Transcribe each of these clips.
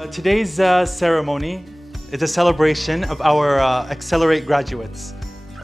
Uh, today's uh, ceremony is a celebration of our uh, Excellerate graduates.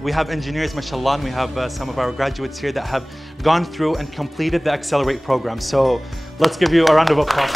We have engineers, mashallah, and we have uh, some of our graduates here that have gone through and completed the Excellerate program. So let's give you a round of applause.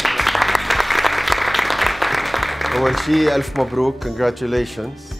أول شيء ألف congratulations.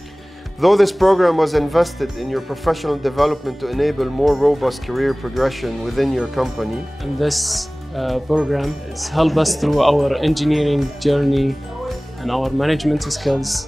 Though this program was invested in your professional development to enable more robust career progression within your company. And this uh, program has helped us through our engineering journey and our management skills,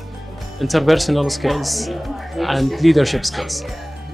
interpersonal skills, and leadership skills.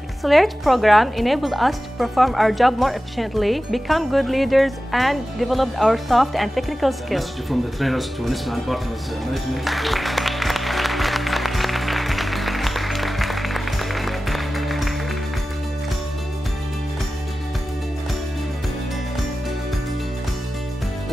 Excellerate program enabled us to perform our job more efficiently, become good leaders, and develop our soft and technical skills. message from the trainers to Nesma and Partners uh, Management.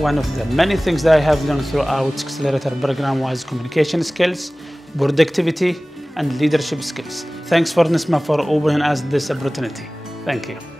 One of the many things that I have learned throughout Accelerator program was communication skills, productivity, and leadership skills. Thanks for Nesma for opening us this opportunity. Thank you.